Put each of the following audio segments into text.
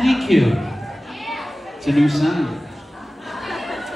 Thank you. It's a new sound.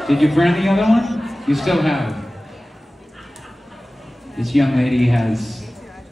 Did you burn the other one? You still have it. This young lady has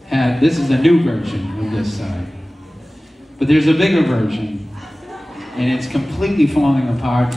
had, this is a new version of this side. But there's a bigger version, and it's completely falling apart.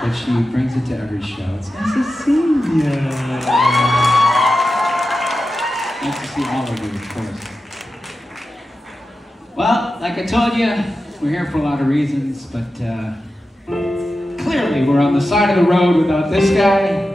But she brings it to every show. It's nice to see you. Nice to see all of you, of course. Well, like I told you, we're here for a lot of reasons, but uh, clearly we're on the side of the road without this guy.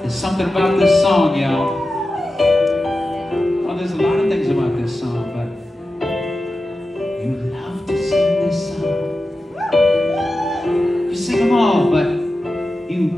There's something about this song, yo. Well, there's a lot of things about this song, but you love to sing this song. You sing them all, but you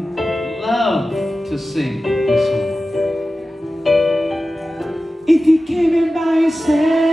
love to sing You came in by yourself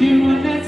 you when that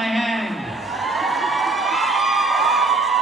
my hand.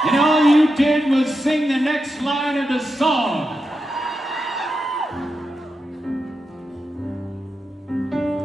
And all you did was sing the next line of the song.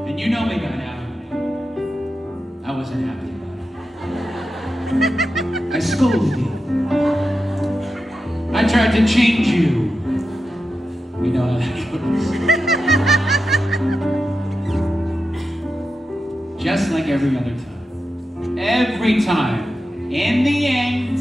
And you know me by now. I wasn't happy about it. I scolded you. I tried to change you. You know how that goes. just like every other time. Every time. In the end,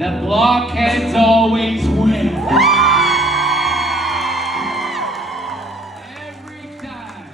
the blockheads always win. Every time.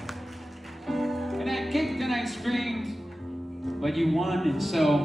And I kicked and I screamed, but you won, and so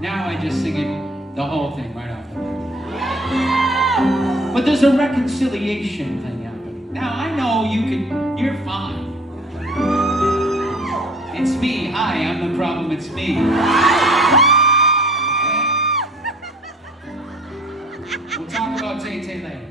now I just sing it the whole thing right off the bat. But there's a reconciliation thing happening. Now I know you can, you're fine. It's me. I'm the problem. It's me. We'll talk about Tay Tay later.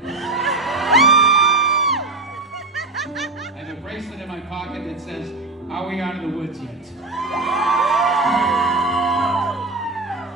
I have a bracelet in my pocket that says, Are we out of the woods yet?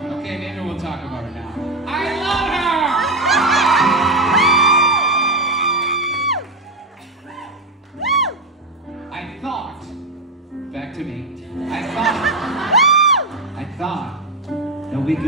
Okay, maybe we'll talk about it now. I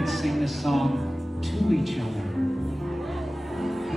could sing this song to each other.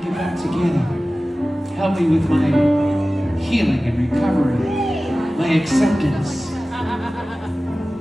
Get back together. Help me with my healing and recovery, my acceptance.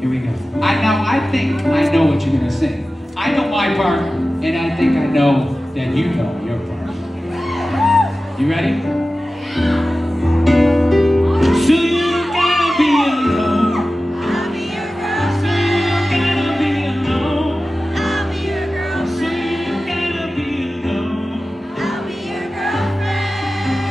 Here we go. I now I think I know what you're gonna sing. I know my part, and I think I know that you know your part. You ready?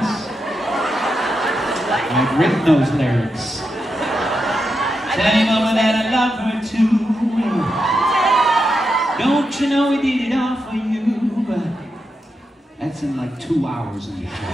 Yes. I've written those lyrics. Tell your mama that I love her too. Don't you know we did it all for you? But that's in like two hours in the show.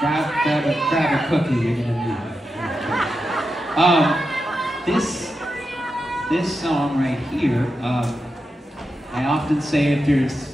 Grab, grab, a, grab a cookie, you're gonna need. Um, this, this song right here, um, I often say if there's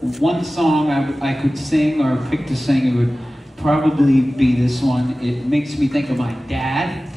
one song I, I could sing or pick to sing, it would probably be this one. It makes me think of my dad.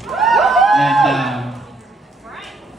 And um,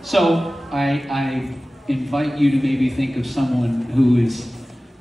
so I, I invite you to maybe think of someone who is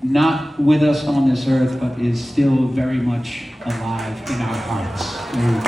not with us on this earth, but is still very much alive in our hearts. There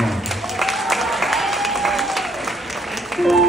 we go.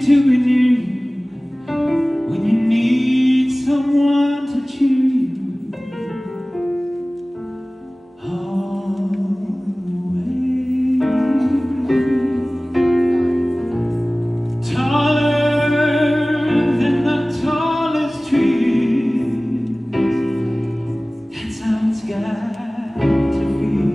To be near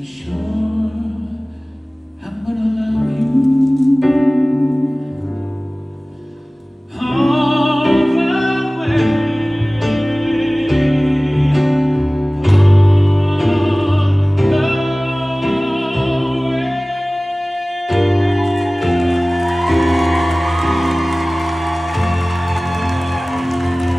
it's for